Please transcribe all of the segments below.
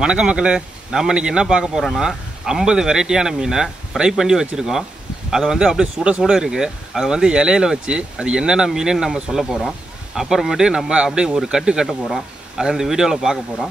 வணக்கம் மக்களே. நம்ம இன்றைக்கி என்ன பார்க்க போகிறோன்னா ஐம்பது வெரைட்டியான மீனை ஃப்ரை பண்ணி வச்சுருக்கோம். அதை வந்து அப்படியே சுட சுட இருக்குது அதை வந்து இலையில வச்சு அது என்னென்ன மீனுன்னு நம்ம சொல்ல போகிறோம் அப்புறமேட்டு நம்ம அப்படியே ஒரு கட்டு கட்ட போகிறோம் அதை இந்த வீடியோவில் பார்க்க போகிறோம்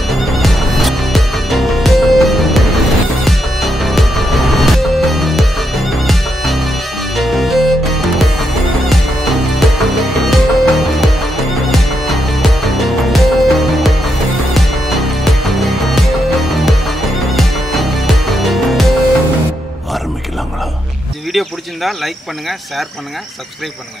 இந்த வீடியோ பிடிச்சிருந்தா லைக் பண்ணுங்கள் ஷேர் பண்ணுங்கள் சப்ஸ்கிரைப் பண்ணுங்கள்